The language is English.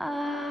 Ah.